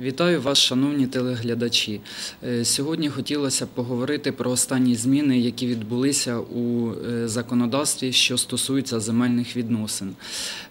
Вітаю вас, шановні телеглядачі. Е, Сьогодні хотілося б поговорити про останні зміни, які відбулися у е, законодавстві, що стосуються земельних відносин.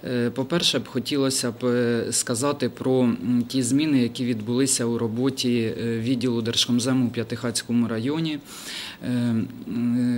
Е, По-перше, б хотілося б сказати про ті зміни, які відбулися у роботі відділу Держкомзему у П'ятихатському районі.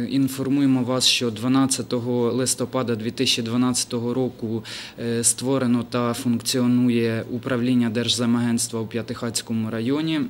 Інформуємо вас, що 12 листопада 2012 року е, створено та функціонує управління Держземагентства у П'ятихатському районі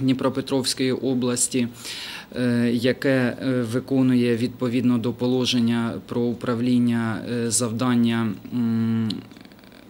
Дніпропетровської області, е, яке е, виконує відповідно до положення про управління завдання.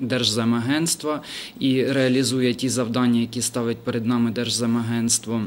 Держземагентства і реалізує ті завдання, які ставить перед нами Держземагентство.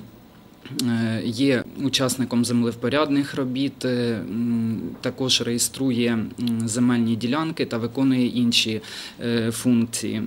Е, Є учасником землевпорядних робіт, е, також реєструє земельні ділянки та виконує інші е, функції.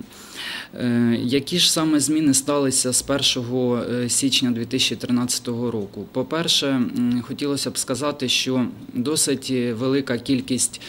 Які ж саме зміни сталися з 1 е, січня 2013 року? По-перше, хотілося б сказати, що досить велика кількість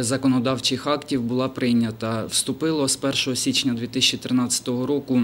законодавчих актів була прийнята. Вступило з 1 січня 2013 року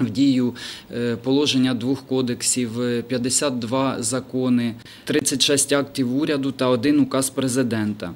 в дію е, положення двох кодексів, е, 52 закони, 36 актів уряду та один указ президента.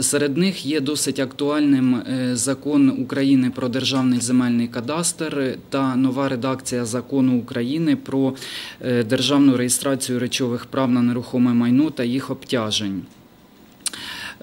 Серед них є досить актуальним е, закон України про державний земельний кадастр та нова редакція закону України про е, державну реєстрацію речових прав на нерухоме майно та їх обтяжень.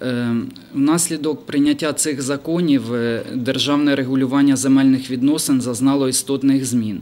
Е, Внаслідок прийняття цих законів е, державне регулювання земельних відносин зазнало істотних змін.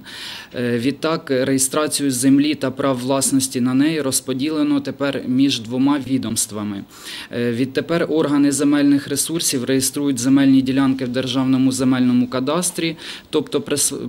Е, Відтак, реєстрацію землі та прав власності на неї розподілено тепер між двома відомствами. Відтепер органи земельних ресурсів реєструють земельні ділянки в державному земельному кадастрі, тобто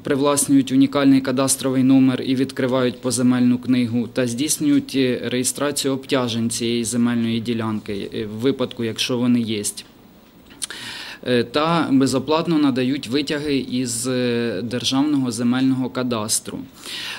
привласнюють унікальний кадастровий номер і відкривають поземельну книгу, та здійснюють реєстрацію обтяжень цієї земельної ділянки в випадку, якщо вони є. Е, Та безоплатно надають витяги із е, державного земельного кадастру.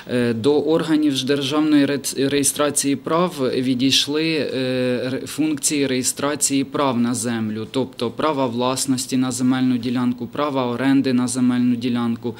Е, До органів державної реєстрації прав відійшли функції реєстрації прав на землю, тобто права власності на земельну ділянку, права оренди на земельну ділянку,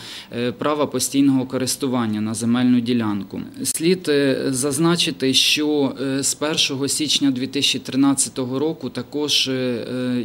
права постійного користування на земельну ділянку. Слід зазначити, що з 1 січня 2013 року також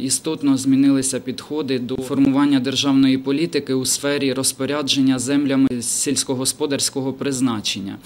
істотно змінилися підходи до формування державної політики у сфері розпорядження землями сільськогосподарського призначення.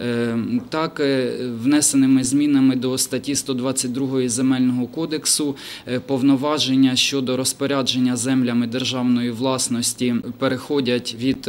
Е, Так, е, внесеними змінами до статті 122 Земельного кодексу е, повноваження щодо розпорядження землями державної власності переходять від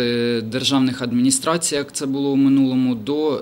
державних адміністрацій, як це було у минулому, до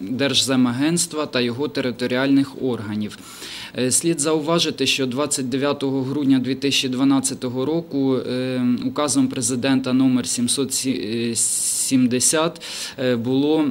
Держземагентства та його територіальних органів. Слід зауважити, що 29 грудня 2012 року указом президента номер 770 е, було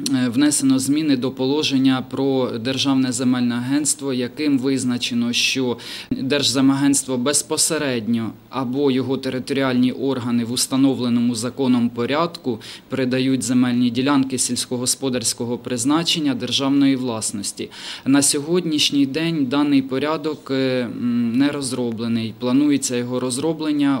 внесено зміни до положення про Державне земельне агентство, яким визначено, що Держземагентство безпосередньо або його територіальні органи в установленому законом порядку передають земельні ділянки сільськогосподарського призначення державної власності. На сьогоднішній день даний порядок е, не розроблений. Планується його розроблення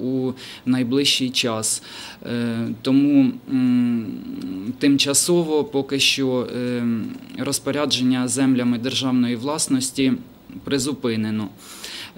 у найближчий час. Е, Тому тимчасово поки що е, розпорядження землями державної власності призупинено.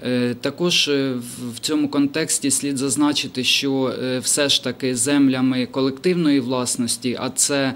Е, Також е, в- цьому контексті слід зазначити, що е, все ж таки землями колективної власності, а це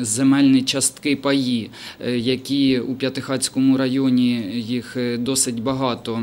земельні частки паї, які у П'ятихатському районі їх досить багато.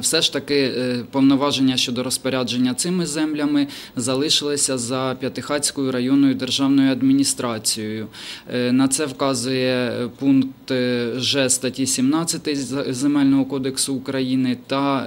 Все ж таки е, повноваження щодо розпорядження цими землями залишилися за П'ятихатською районною державною адміністрацією. Е, На це вказує пункт е, Ж статті 17 Земельного кодексу України та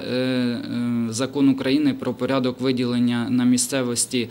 Закон України про порядок виділення на місцевості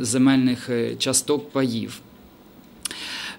земельних часток паїв.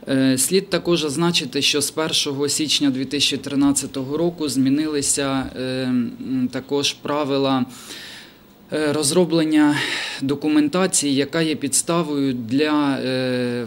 Е, Слід також зазначити, що з 1 січня 2013 року змінилися е, також правила Е, Розроблення документації, яка є підставою для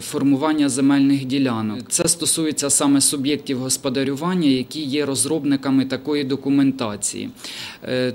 формування земельних ділянок. Це стосується саме суб'єктів господарювання, які є розробниками такої документації.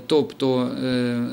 Тобто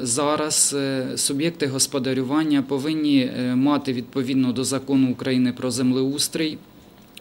зараз суб'єкти господарювання повинні мати відповідно до закону України про землеустрій.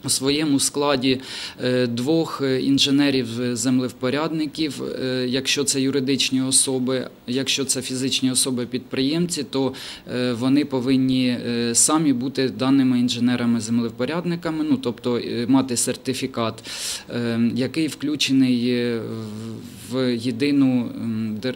У своєму складі е, двох е, інженерів-землевпорядників, е, якщо це юридичні особи, якщо це фізичні особи-підприємці, то вони повинні самі бути даними інженерами-землевпорядниками, ну тобто мати сертифікат, який включений в- єдину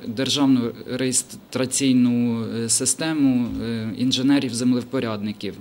державну реєстраційну систему інженерів-землевпорядників.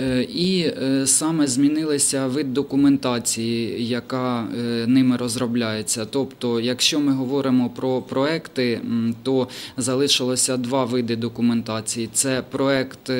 Е, І е, саме змінилися вид документації, яка е, ними розробляється. Тобто, якщо ми говоримо про проекти, то залишилося два види документації: це проект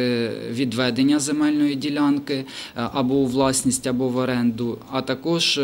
відведення земельної ділянки або у власність, або в оренду, а також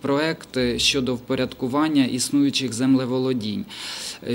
проект щодо впорядкування існуючих землеволодінь.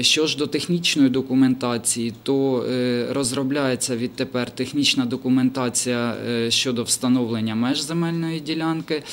Що ж до технічної документації, то розробляється відтепер технічна документація е, щодо встановлення меж земельної ділянки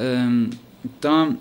ем, та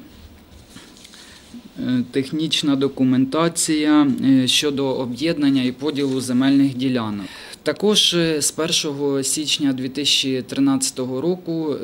е, технічна документація е, щодо об'єднання і поділу земельних ділянок. Також з 1 січня 2013 року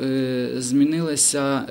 змінилася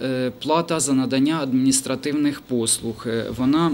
плата за надання адміністративних послуг. Вона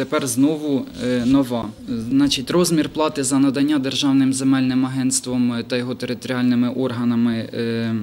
Тепер знову е, нова. Значить, розмір плати за надання Державним земельним агентством та його територіальними органами е,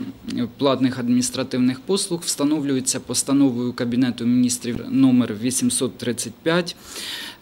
платних адміністративних послуг встановлюється постановою Кабінету міністрів номер 835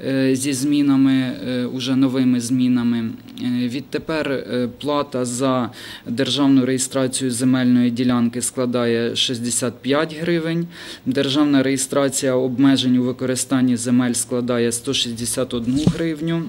е, зі змінами, е, уже новими змінами. Е, Відтепер е, плата за державну реєстрацію земельної ділянки складає 65 гривень. Державна реєстрація обмежень у використанні земель складає 161 гривню.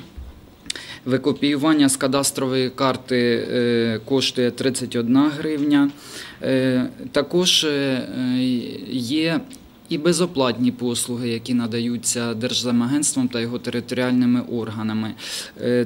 Викопіювання з кадастрової карти е, коштує 31 гривня. Е, Також е, є і безоплатні послуги, які надаються Держземагентством та його територіальними органами.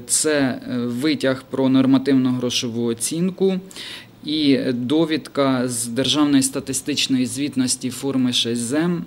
Це витяг про нормативну грошову оцінку. І довідка з Державної статистичної звітності форми 6 зем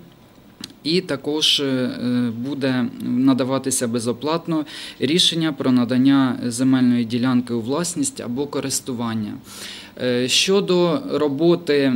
і також е, буде надаватися безоплатно рішення про надання земельної ділянки у власність або користування. Е, Щодо роботи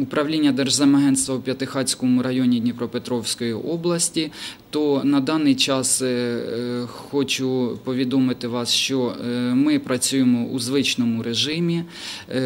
управління Держземагентства у П'ятихатському районі Дніпропетровської області, то на даний час е, е, хочу повідомити вас, що ми працюємо у звичному режимі,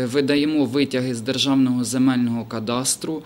видаємо витяги з Державного земельного кадастру.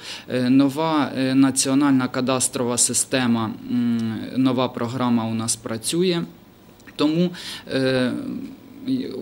Нова національна кадастрова система, нова програма у нас працює. Тому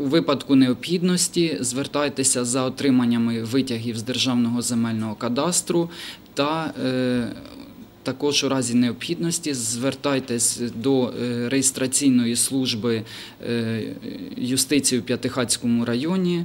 у випадку необхідності звертайтеся за отриманнями витягів з Державного земельного кадастру та е, також у разі необхідності звертайтесь до е, реєстраційної служби е, юстиції у П'ятихатському районі.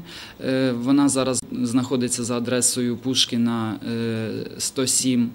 Вона зараз знаходиться за адресою Пушкіна е, 107.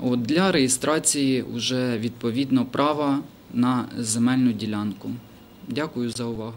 От для реєстрації вже відповідно права на земельну ділянку. Дякую за увагу.